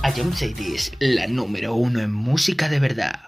A Cities, la número uno en música de verdad.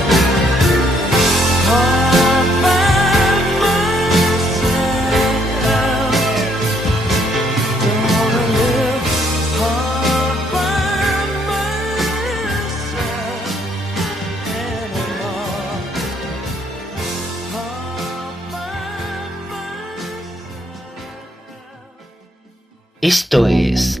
Esto es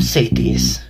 Cities.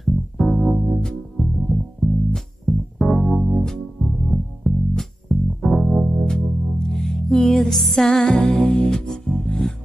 Knew the signs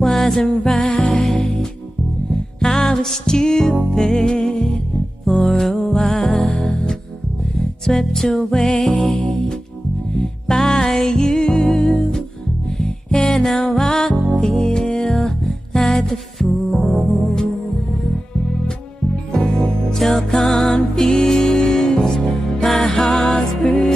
wasn't right. I was stupid for a while, swept away.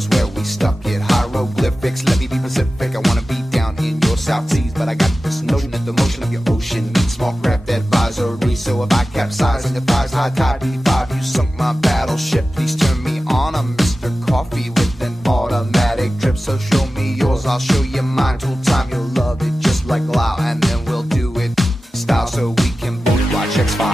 knows where we stuck it. Hieroglyphics, let me be Pacific. I wanna be down in your South Seas, but I got this notion that the motion of your ocean needs small craft advisory. So if I capsize and the prize high tide,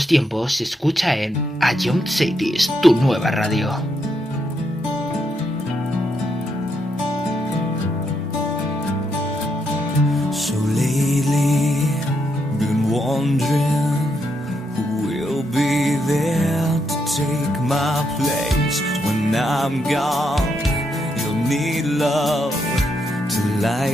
los tiempos, escucha en A Young Cities, tu nueva radio.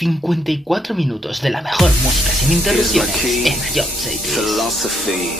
54 minutos de la mejor música sin interrupciones en Job Philosophy.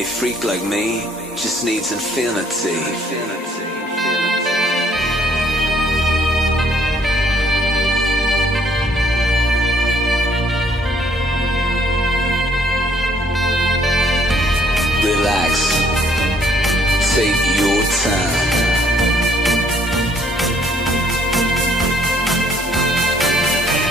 A freak like me just needs infinity. Relax. Take your time.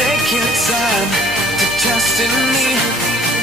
Take your time to trust in me,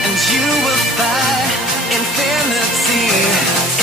and you will find infinity,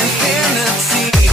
infinity.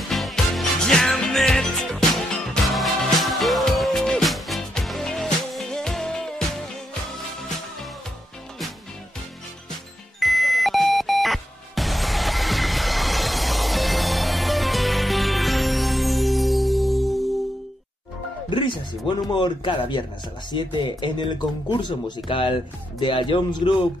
Cada viernes a las 7 en el concurso musical de A Jones Group.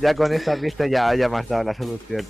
Ya con esta pista ya, ya me has dado la solución.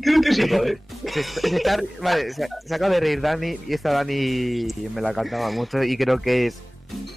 Creo que sí, joder. Se, está- se está- vale, se, se acaba de reír Dani y esta Dani me la cantaba mucho y creo que es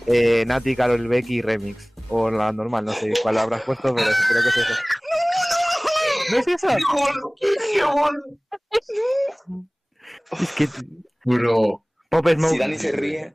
eh, Nati, Carol Becky Remix. O la normal, no sé cuál habrás puesto, pero creo que es eso. ¿No es eso? Es que... Bro. Pop Smoke. Si Dani se ríe,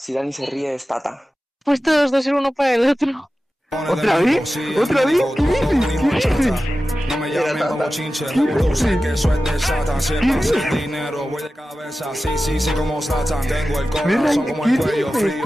si Dani se ríe es Tata. Pues todos dos ser uno para el otro. ¿Otra vez? ¿Otra vez? ¿Qué dices? ¿Qué dices? No me llamen pa' bochinche, tú sé que es de Satan. Si es para hacer dinero, voy de cabeza. Sí, sí, sí, como Satan. Tengo el corazón como el cuello frío.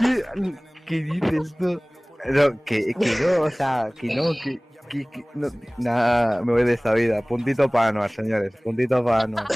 ¿Qué, qué dices tú? No, que, que no, o sea, que no, que, que, que no, nada, me voy de esta vida. Puntito para Anuar, señores, puntito para Anuar.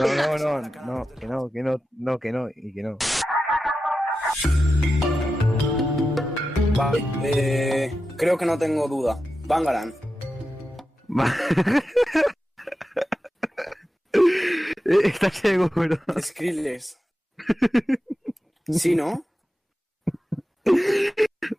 No, no, no, no, que no, que no, no, que no, y que no. Vale, eh, creo que no tengo duda. Bangaran. ¿Estás seguro? Skrillex. Sí, ¿no?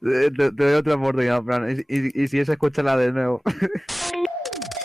Te, te doy otra oportunidad, Fran, y, y, y si es, escúchala de nuevo.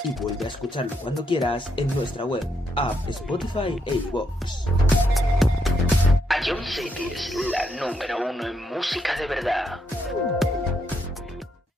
Y vuelve a escucharlo cuando quieras en nuestra web, app, Spotify e iVoox. A John City es la número uno en música de verdad.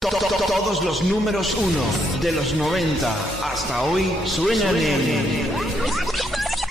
To- to- Todos los números uno de los 90 hasta hoy suenan en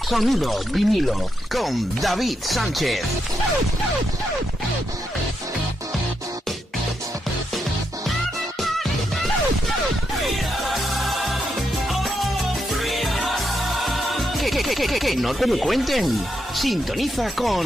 Sonido vinilo con David Sánchez. Que, que, que, no te lo cuenten. Sintoniza con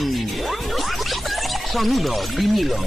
Sonido vinilo.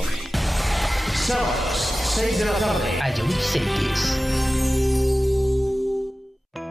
Sábados, 6 de la tarde. A.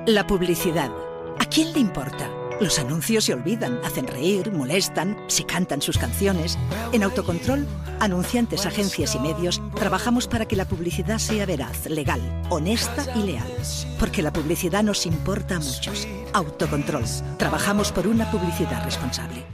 La publicidad. ¿A quién le importa? Los anuncios se olvidan, hacen reír, molestan, se cantan sus canciones. En Autocontrol, anunciantes, agencias y medios, trabajamos para que la publicidad sea veraz, legal, honesta y leal. Porque la publicidad nos importa a muchos. Autocontrol. Trabajamos por una publicidad responsable.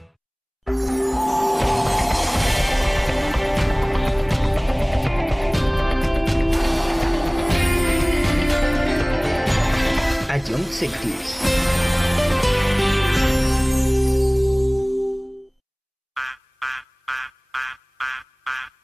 A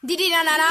Didi na na na.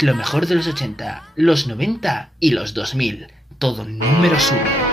Lo mejor de los 80, los 90 y los 2000. Todo número uno.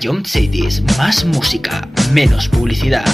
Jump Cities, más música, menos publicidad.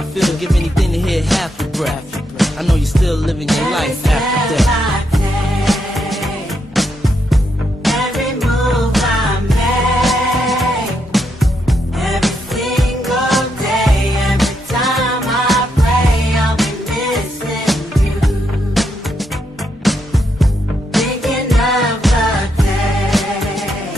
I feel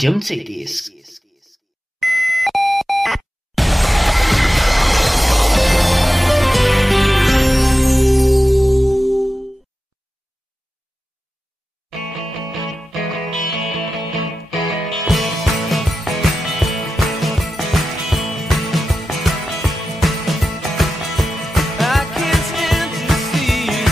don't say.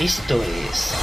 Esto es...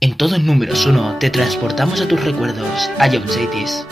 En todos números 1 te transportamos a tus recuerdos, a John Cities.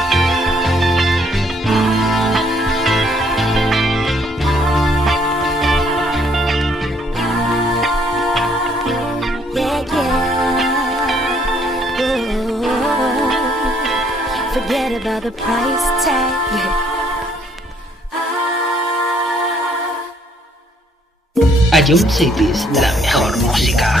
Ion Cities, la mejor música.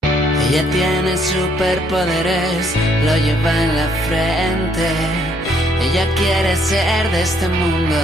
Ella tiene superpoderes, lo lleva en la frente. Ella quiere ser de este mundo,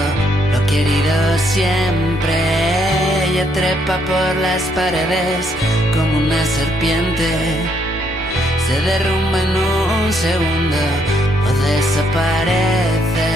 lo querido siempre. Ella trepa por las paredes como una serpiente. Se derrumba en un segundo o desaparece.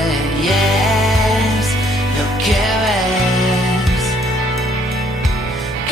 Y es lo que ves.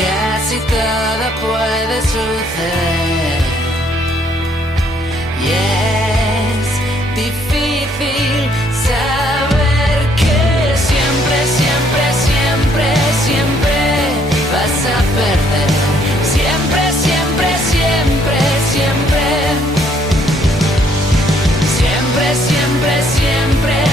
Casi todo puede suceder. Y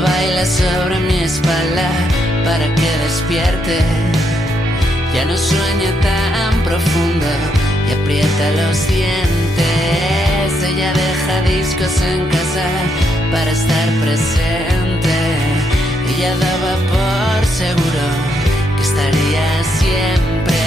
baila sobre mi espalda para que despierte. Ya no sueña tan profundo y aprieta los dientes. Ella deja discos en casa para estar presente. Ella daba por seguro que estaría siempre.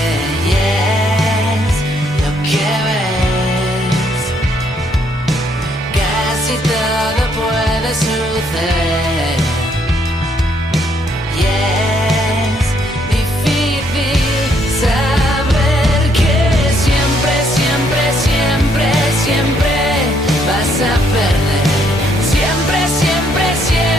Puede suceder. Y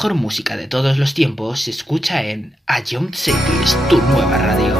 mejor música de todos los tiempos se escucha en A Young Cities, tu nueva radio.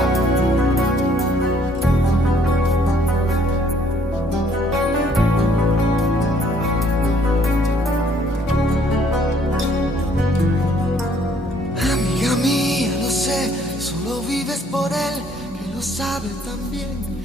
Por él, que lo sabe también.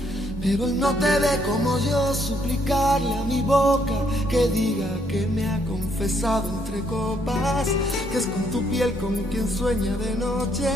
Pero él no te ve como yo, suplicarle a mi boca que diga que me ha confesado entre copas, que es con tu piel con quien sueña de noche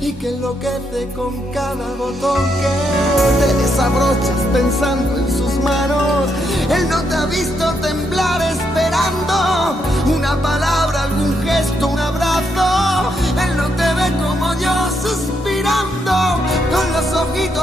y que enloquece con cada botón que te desabrochas pensando en sus manos. Él no te ha visto temblar esperando una palabra, algún gesto, un abrazo. Él no te ve como yo los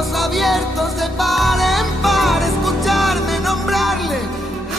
ojitos abiertos de par en par, escucharme nombrarle.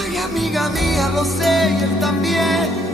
Ay, amiga mía, lo sé y él también.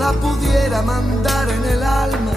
Ojalá pudiera mandar en el alma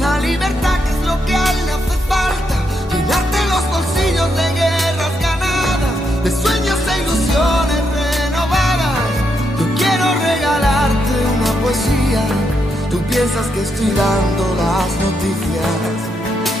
la libertad que es lo que a él le hace falta. Llenarte los bolsillos de guerras ganadas, de sueños e ilusiones renovadas. Yo quiero regalarte una poesía. Tú piensas que estoy dando las noticias.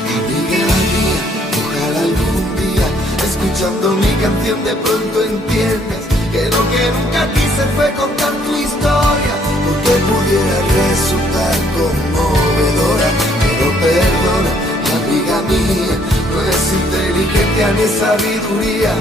Amiga mía, ojalá algún día, escuchando mi canción, de pronto entiendas que lo que nunca quise fue contar tu historia, porque pudiera resultar conmovedora. Pero perdona, amiga mía, no es inteligencia ni sabiduría.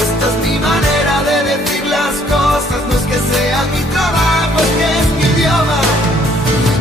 Esta es mi manera de decir las cosas, no es que sea mi trabajo, es es mi idioma.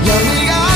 Y amiga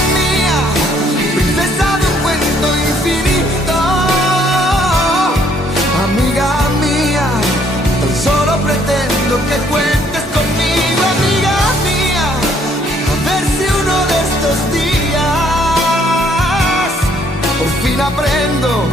fin aprendo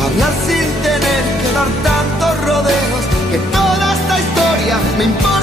a hablar sin tener que dar tantos rodeos. Que toda esta historia me importa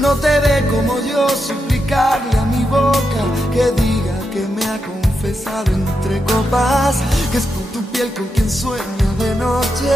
no te ve como yo, suplicarle a mi boca que diga que me ha confesado entre copas, que es con tu piel con quien sueña de noche.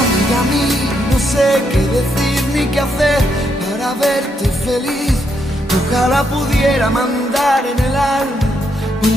Amiga mía, no sé qué decir ni qué hacer para verte feliz. Ojalá pudiera mandar en el alma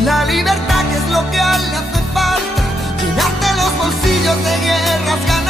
la libertad que es lo que a le hace falta. Llenarte los bolsillos de guerras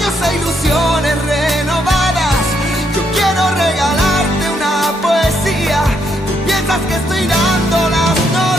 sueños ilusiones renovadas. Yo quiero regalarte una poesía. Tú piensas que estoy dando las noticias,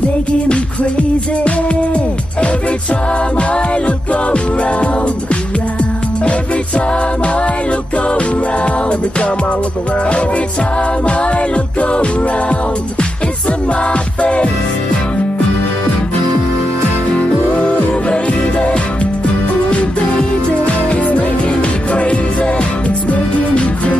They get me crazy every time I look around. Every time I look around. Every time I look around. Every time I look around. It's in my face.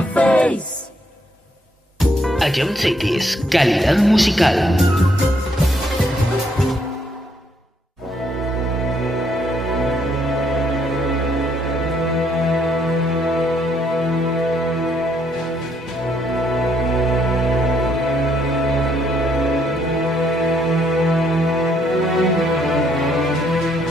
face. A Jump Cities, calidad musical.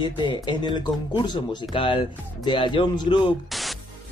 7 en el concurso musical de A Jones Group.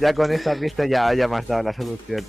Ya con esta pista ya, ya me has dado la solución.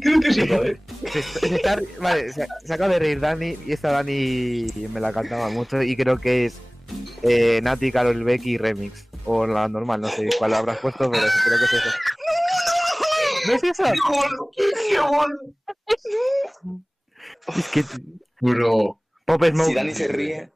Creo que sí, joder. Se, se está- vale, se, se acaba de reír Dani y esta Dani me la cantaba mucho y creo que es eh, Nati, Carol Becky Remix. O la normal, no sé cuál habrás puesto, pero creo que es eso. ¿No es eso? Es que... Bro. Pop Smoke. Si Dani se ríe,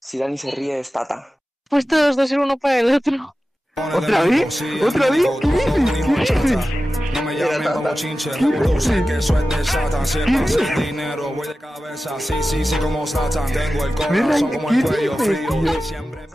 si Dani se ríe es Tata. Pues todos dos el uno para el otro. ¿Otra vez? ¿Otra vez? ¿Qué dices? ¿Qué dices? No me llamen como chinche, bro, sé que eso es de Satan. Si es para hacer dinero, voy de cabeza. Sí, sí, sí, como Satan. Tengo el corazón como el cuello frío. Siempre.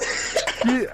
¿Qué,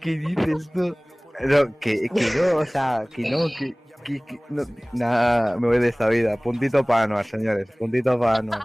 qué dices tú? No, que, que no, o sea, que no, que, que, que- no, nada, me voy de esta vida. Puntito para Anuar, señores, puntito para Anuar.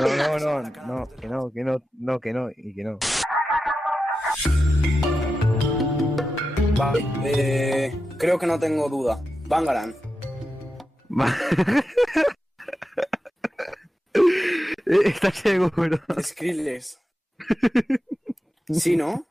No, no, no, no, que no, que no, no, que no, y que no. Vale, eh, creo que no tengo duda. Bangaran. ¿Estás seguro? Skrillex. Sí, ¿no?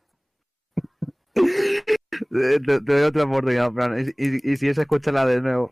Te, te doy otra oportunidad, Fran, y, y- y si es, escúchala de nuevo.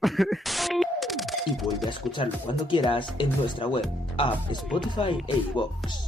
Y vuelve a escucharlo cuando quieras en nuestra web, app, Spotify e iVoox.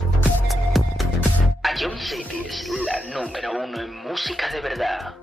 Ion City es la número uno en música de verdad.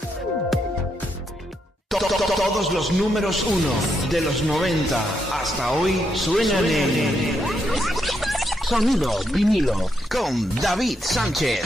To- to- to- Todos los números uno de los 90 hasta hoy suenan en Sonido vinilo con David Sánchez.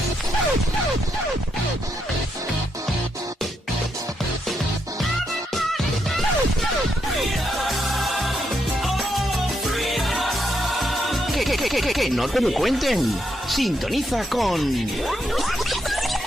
Que, que, no te lo cuenten. Sintoniza con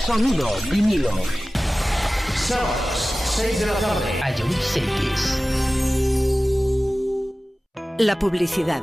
Sonido vinilo. Sábados, 6 de la tarde. Ion Cities. La publicidad.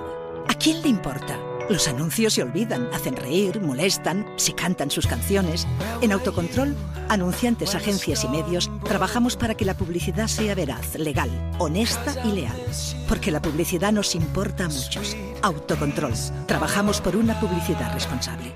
¿A quién le importa? Los anuncios se olvidan, hacen reír, molestan, se cantan sus canciones. En Autocontrol, anunciantes, agencias y medios, trabajamos para que la publicidad sea veraz, legal, honesta y leal. Porque la publicidad nos importa a muchos. Autocontrol. Trabajamos por una publicidad responsable.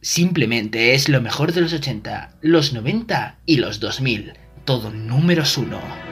Simplemente es lo mejor de los 80, los 90 y los 2000. Todo números uno.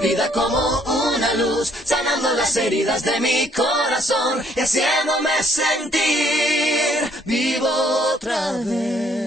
vida como una luz, sanando las heridas de mi corazón y haciéndome sentir vivo otra vez.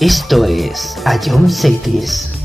Esto es Ion Cities.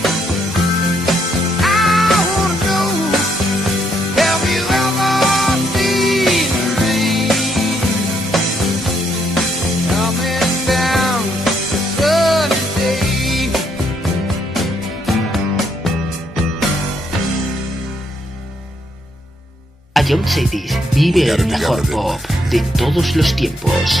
el mejor pop de todos los tiempos.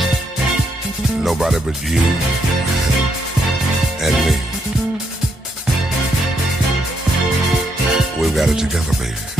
Nobody but you and me. We've got it together, baby.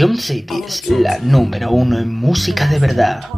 John City la número uno en música de verdad.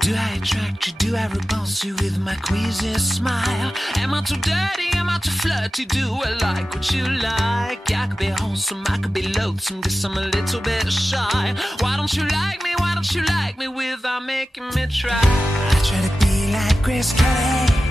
Do I attract you? Do I repulse you with my queasy smile? Am I too dirty? Am I too flirty? Do I like what you like? I could be wholesome, I could be loathsome, guess I'm a little bit shy. Why don't you like me? Why don't you like me without making me try? I try to be like Chris Kelly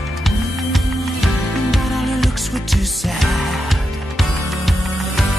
were too sad.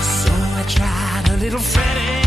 So I tried a little Freddy.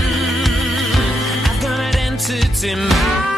Mm, I've got an entity.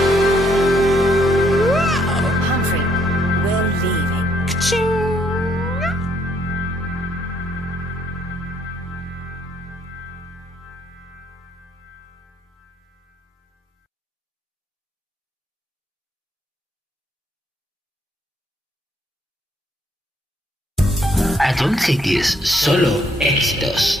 A John Cities, solo éxitos.